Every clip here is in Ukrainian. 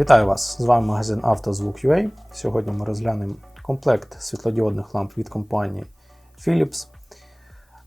Вітаю вас! З вами магазин «Автозвук.UA». Сьогодні ми розглянемо комплект світлодіодних ламп від компанії Philips.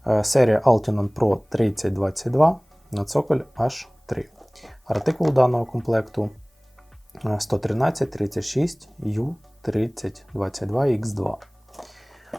Е, Серія Altinon Pro 3022 на цоколь H3. Артикул даного комплекту е, 113 36 U3022X2.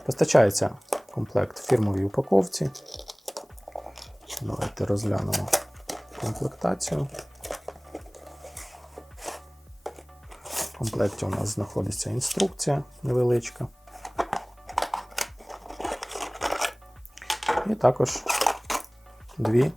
Постачається комплект в фірмовій упаковці. Давайте розглянемо комплектацію. Комплекті у нас знаходиться інструкція невеличка. І також дві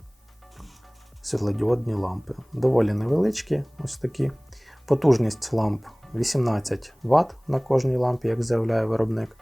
світлодіодні лампи. Доволі невеличкі, ось такі. Потужність ламп 18 Вт на кожній лампі, як заявляє виробник.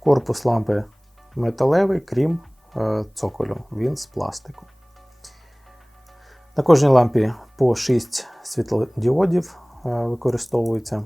Корпус лампи металевий, крім е, цоколю, він з пластику. На кожній лампі по 6 світлодіодів використовується.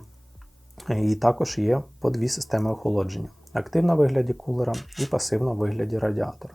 І також є по дві системи охолодження: активна в вигляді кулера і пасивна в вигляді радіатора.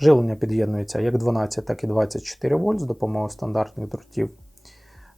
Живлення під'єднується як 12, так і 24 вольт з допомогою стандартних дротів.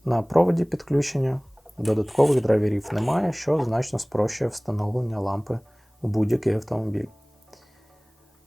На проводі підключення додаткових драйверів немає, що значно спрощує встановлення лампи у будь-який автомобіль.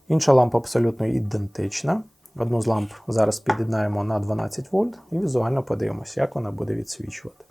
Інша лампа абсолютно ідентична. Одну з ламп зараз під'єднаємо на 12 вольт і візуально подивимося, як вона буде відсвічувати.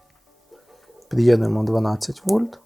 Під'єднуємо 12 вольт.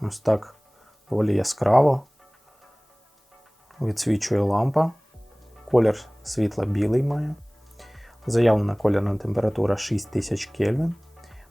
Ось так доволі яскраво відсвічує лампа. Колір світла білий має. Заявлена кольорна температура 6000 Кельвін.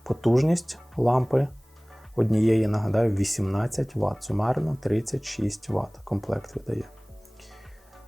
Потужність лампи однієї, нагадаю, 18 Вт. Сумарно 36 Вт. Комплект видає.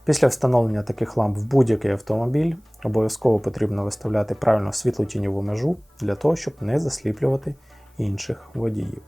Після встановлення таких ламп в будь-який автомобіль обов'язково потрібно виставляти правильно світло-тіньову межу для того, щоб не засліплювати інших водіїв.